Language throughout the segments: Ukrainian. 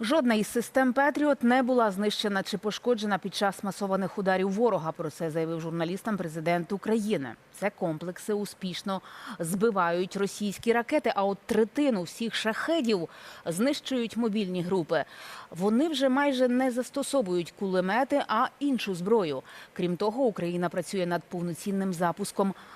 Жодна із систем Петріот не була знищена чи пошкоджена під час масованих ударів ворога. Про це заявив журналістам президент України. Це комплекси успішно збивають російські ракети. А от третину всіх шахедів знищують мобільні групи. Вони вже майже не застосовують кулемети, а іншу зброю. Крім того, Україна працює над повноцінним запуском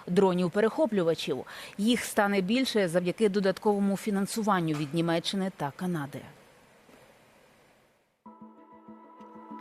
дронів-перехоплювачів. Їх стане більше завдяки додатковому фінансуванню від Німеччини та Канади.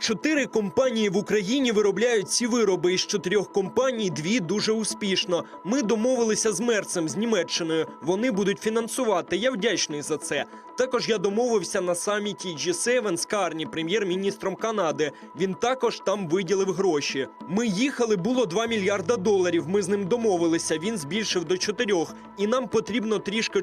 Чотири компанії в Україні виробляють ці вироби. Із чотирьох компаній дві дуже успішно. Ми домовилися з мерцем з Німеччиною. Вони будуть фінансувати. Я вдячний за це. Також я домовився на саміті G7 з Карні, прем'єр-міністром Канади. Він також там виділив гроші. Ми їхали, було 2 мільярда доларів. Ми з ним домовилися. Він збільшив до чотирьох. І нам потрібно трішки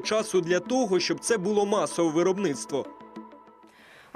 часу для того, щоб це було масове виробництво.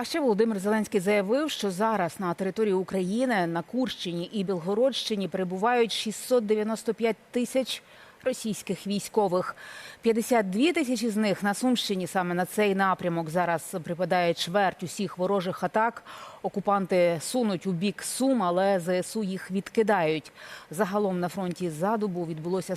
А ще Володимир Зеленський заявив, що зараз на території України на Курщині і Білгородщині перебувають 695 тисяч російських військових. 52 тисячі з них на Сумщині саме на цей напрямок зараз припадає чверть усіх ворожих атак. Окупанти сунуть у бік Сум, але ЗСУ їх відкидають. Загалом на фронті за добу відбулося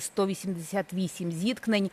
188 зіткнень.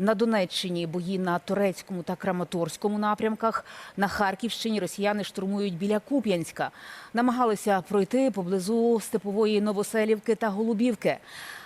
На Донеччині бої на Торецькому та Краматорському напрямках. На Харківщині росіяни штурмують біля Куп'янська. Намагалися пройти поблизу Степової Новоселівки та Голубівки.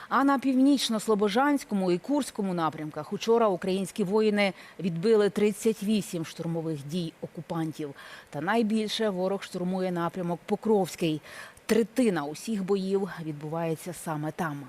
А на північно-слобожанському і Курському напрямках учора українські воїни відбили 38 штурмових дій окупантів. Та найбільше ворог штурмує напрямок Покровський. Третина усіх боїв відбувається саме там.